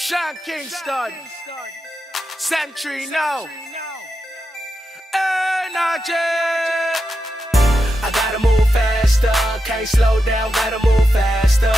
Sean Kingston. Century now. Energy. I gotta move faster, can't slow down, gotta move faster.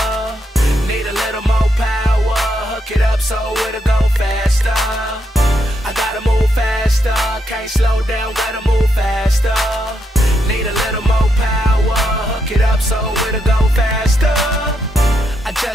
Need a little more power, hook it up so it'll go faster. I gotta move faster, can't slow down, gotta move faster.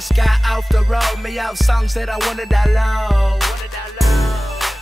Just got off the road, me out songs that I wanted that low.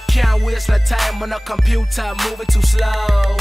Can't waste no time on a computer, moving too slow.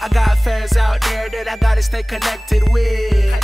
I got fans out there that I gotta stay connected with.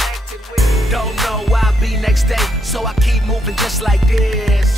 Don't know where I'll be next day, so I keep moving just like this.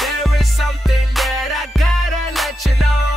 There is something that I gotta let you know,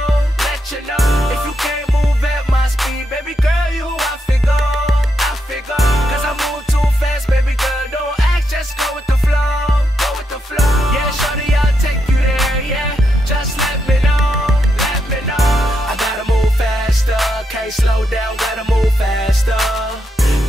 slow down, gotta move faster.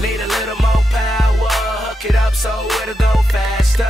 Need a little more power, hook it up so it'll go faster.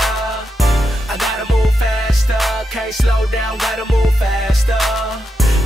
I gotta move faster, can't slow down, gotta move faster.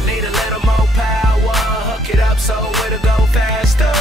Need a little more power, hook it up so it'll go faster.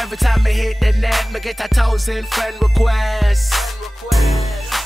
Every time I hit the net, me get a thousand friend requests.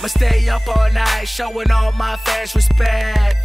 Ma stay up all night, showing all my fans respect.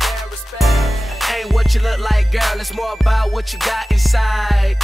Ain't what you look like, girl, it's more about what you got inside.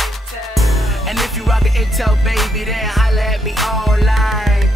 And if you rock an Intel, baby, then holla at me online.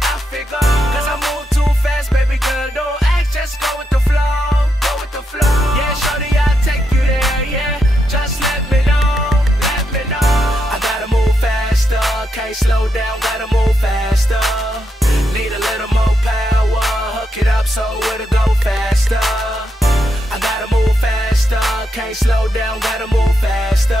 Can't slow down, gotta move faster.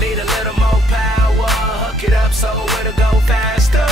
Need a little more power, hook it up so it'll go faster.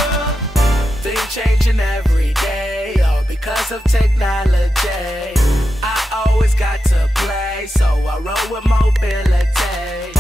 Things changing every day, all because of technology. I always got to play, so I roll with mobility.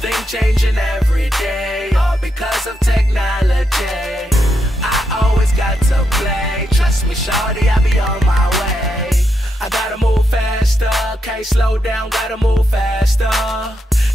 Things changing every day, all because of technology. I always got to play, trust me, shorty, I'll be on my way. Can't slow down, gotta move faster.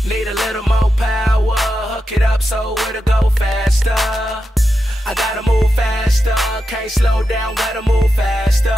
Need a little more power. Hook it up so it'll go faster. I gotta move faster. Can't slow down, gotta move faster.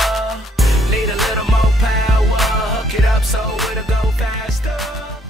Need a little more power. Hook it up so it'll go faster.